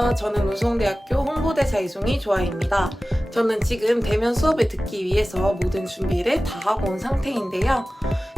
안녕하세요. 저는 우송대학교 홍보대사 이송이 조아입니다. 저는 지금 대면 수업을 듣기 위해서 모든 준비를 다 하고 온 상태인데요.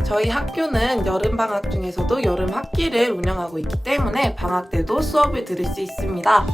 저희 학교는 여름 방학 중에서도 여름 학기를 운영하고 있기 때문에 방학 때도 수업을 들을 수 있습니다.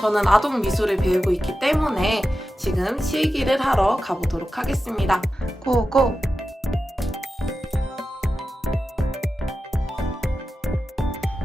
저는 아동 미술을 배우고 있기 때문에 지금 실기를 하러 가보도록 하겠습니다. 고고!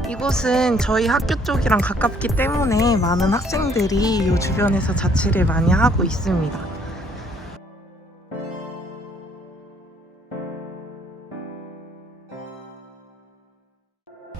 이곳은 저희 학교 쪽이랑 가깝기 때문에 많은 학생들이 이 주변에서 자취를 많이 하고 있습니다.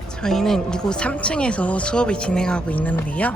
저희는 이곳 3층에서 수업을 진행하고 있는데요.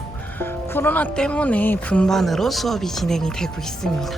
코로나 때문에 분반으로 수업이 진행이 되고 있습니다.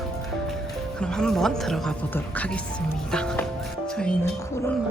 그럼 한번 들어가 보도록 하겠습니다. 저희는 코로나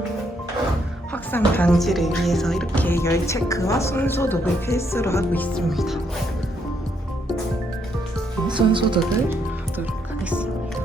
확산 방지를 위해서 이렇게 열 체크와 손 소독을 필수로 하고 있습니다. 손 소독을 하도록 하겠습니다.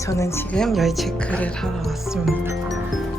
저는 지금 열 체크를 하러 왔습니다.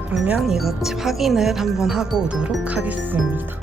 그러면 이것 확인을 한번 하고 오도록 하겠습니다.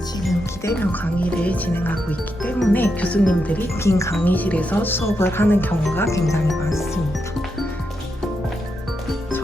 지금 비대면 강의를 진행하고 있기 때문에 교수님들이 빈 강의실에서 수업을 하는 경우가 굉장히 많습니다.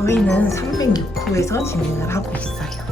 저희는 306호에서 진행을 하고 있어요.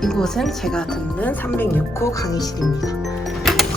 이곳은 제가 듣는 306호 강의실입니다.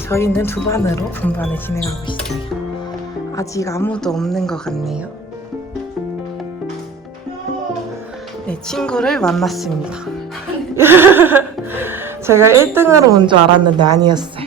저희는 두 반으로 분반을 진행하고 있어요. 아직 아무도 없는 것 같네요. 네, 친구를 만났습니다. 제가 1등으로 온 줄 알았는데 아니었어요.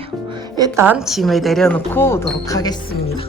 일단 짐을 내려놓고 오도록 하겠습니다.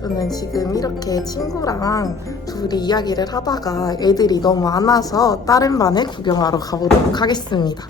저는 지금 이렇게 친구랑 둘이 이야기를 하다가 애들이 너무 안 와서 다른 반을 구경하러 가보도록 하겠습니다.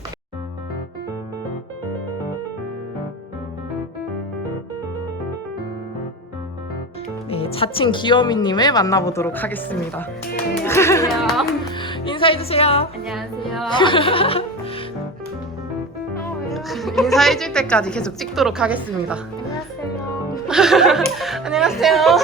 네, 자칭 귀요미님을 만나보도록 하겠습니다. 안녕하세요. 인사해주세요. 안녕하세요. 인사해줄 때까지 계속 찍도록 하겠습니다. 안녕하세요. 안녕하세요.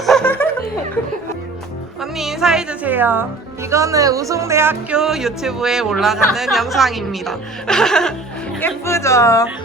언니 인사해주세요. 이거는 우송대학교 유튜브에 올라가는 영상입니다. 예쁘죠?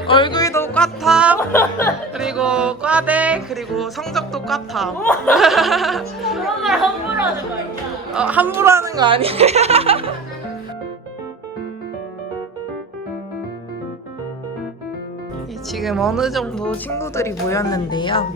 얼굴도 꽈탑, 그리고 과대, 그리고 성적도 꽈탑. 그런 말 함부로 하지 마. 어, 함부로 하는 거 아니에요? 지금 어느 정도 친구들이 모였는데요.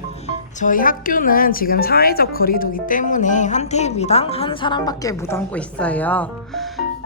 저희 학교는 지금 사회적 거리두기 때문에 한 테이블당 한 사람밖에 못 앉고 있어요.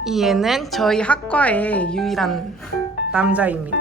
이 애는 저희 학과의 유일한 남자입니다.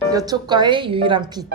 여초과의 유일한 빛.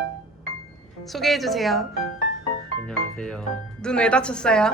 소개해주세요. 안녕하세요. 눈 왜 다쳤어요?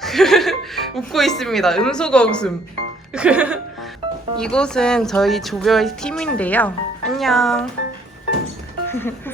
웃고 있습니다. 음소거 웃음. 이곳은 저희 조별 팀인데요. 안녕.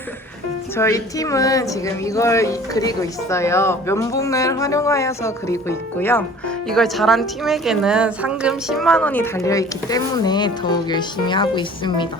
저희 팀은 지금 이걸 이- 그리고 있어요. 면봉을 활용하여서 그리고 있고요. 이걸 잘한 팀에게는 상금 10만 원이 달려 있기 때문에 더욱 열심히 하고 있습니다.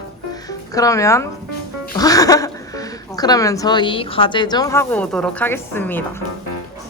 그러면 그러면 저희 과제 좀 하고 오도록 하겠습니다.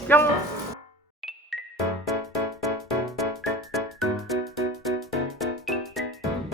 뿅.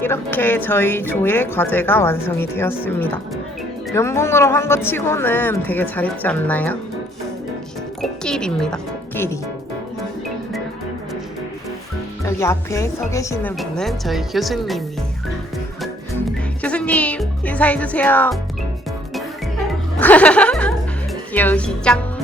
이렇게 저희 조의 과제가 완성이 되었습니다. 면봉으로 한것 치고는 되게 잘했지 않나요? 코끼리입니다. 코끼리. 여기 앞에 서 계시는 분은 저희 교수님이에요. 교수님 인사해 주세요. 귀여우시짱.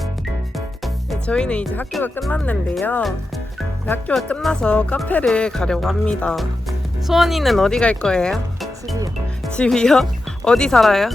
네, 저희는 이제 학교가 끝났는데요. 네, 학교가 끝나서 카페를 가려고 합니다. 소원이는 어디 갈 거예요? 집이요. 집이요? 어디 살아요?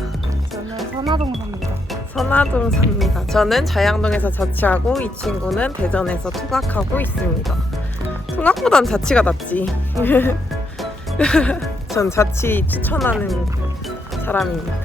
저는 선화동 삽니다. 선화동 삽니다. 저는 자양동에서 자취하고 이 친구는 대전에서 통학하고 있습니다. 통학보단 자취가 낫지. 전 자취 추천하는 사람입니다.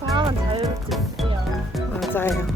사람은 자유롭지 못해요. 맞아요.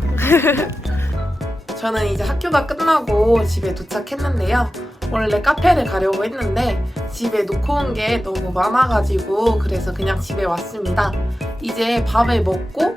저는 이제 학교가 끝나고 집에 도착했는데요. 원래 카페를 가려고 했는데 집에 놓고 온 게 너무 많아가지고 그래서 그냥 집에 왔습니다. 이제 밥을 먹고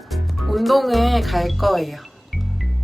운동을 갈 거예요.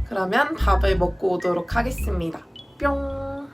그러면 밥을 먹고 오도록 하겠습니다. 뿅.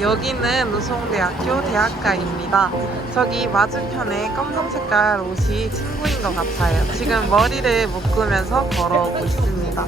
여기는 우송대학교 대학가입니다. 저기 맞은편에 검정 색깔 옷이 친구인 것 같아요. 지금 머리를 묶으면서 걸어오고 있습니다.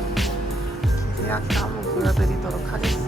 대학가 한번 보여드리도록 하겠습니다.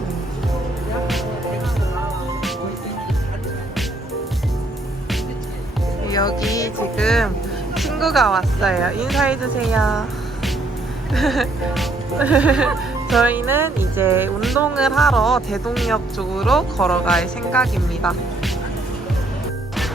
여기 지금 친구가 왔어요. 인사해주세요. 저희는 이제 운동을 하러 대동역 쪽으로 걸어갈 생각입니다.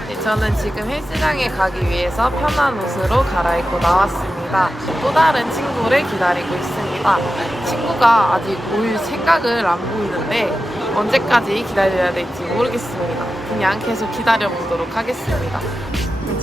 네, 저는 지금 헬스장에 가기 위해서 편한 옷으로 갈아입고 나왔습니다. 또 다른 친구를 기다리고 있습니다. 친구가 아직 올 생각을 안 보이는데 언제까지 기다려야 될지 모르겠습니다. 그냥 계속 기다려 보도록 하겠습니다.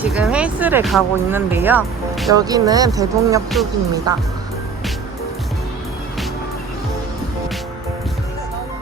지금 헬스를 가고 있는데요. 여기는 대동역 쪽입니다.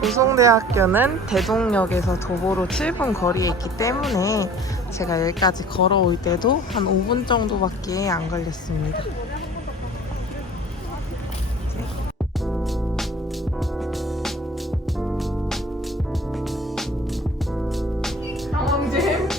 우송대학교는 대동역에서 도보로 7분 거리에 있기 때문에 제가 여기까지 걸어올 때도 한 5분 정도밖에 안 걸렸습니다.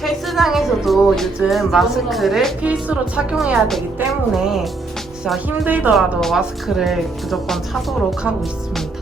헬스장에서도 요즘 마스크를 필수로 착용해야 되기 때문에 진짜 힘들더라도 마스크를 무조건 차도록 하고 있습니다.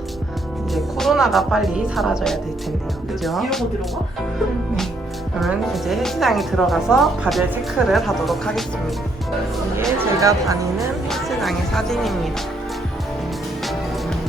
이제 코로나가 빨리 사라져야 될 텐데요. 그죠? 이러고 들어가? 네. 그러면 이제 헬스장에 들어가서 바질 체크를 하도록 하겠습니다. 이게 제가 다니는 헬스장의 사진입니다.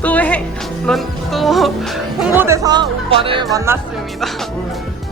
또 해, 넌 또 홍보대사 오빠를 만났습니다.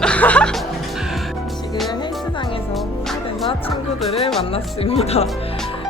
친구들을 만났습니다.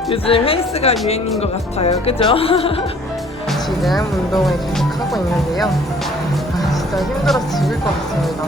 요즘 헬스가 유행인 것 같아요. 그죠? 지금 운동을 계속 하고 있는데요. 아, 진짜 힘들어서 죽을 것 같습니다.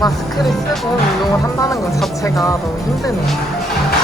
마스크를 쓰고 운동을 한다는 것 자체가 너무 힘드네요.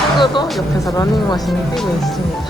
친구도 옆에서 러닝머신을 뛰고 있습니다.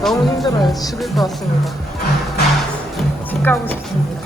너무 힘들어요. 죽을 것 같습니다. 집 가고 싶습니다.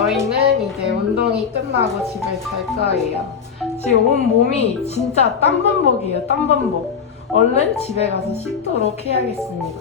저희는 이제 운동이 끝나고 집에 갈 거예요. 지금 온 몸이 진짜 땀범벅이에요. 땀범벅. 얼른 집에 가서 씻도록 해야겠습니다.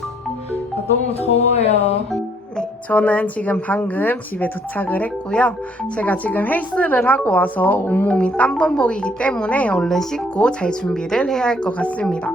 아, 너무 더워요. 네, 저는 지금 방금 집에 도착을 했고요. 제가 지금 헬스를 하고 와서 온몸이 땀범벅이기 때문에 얼른 씻고 잘 준비를 해야 할 것 같습니다.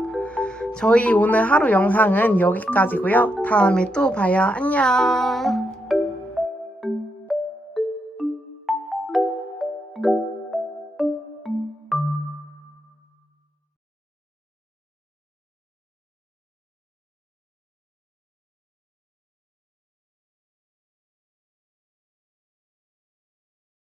저희 오늘 하루 영상은 여기까지고요. 다음에 또 봐요. 안녕.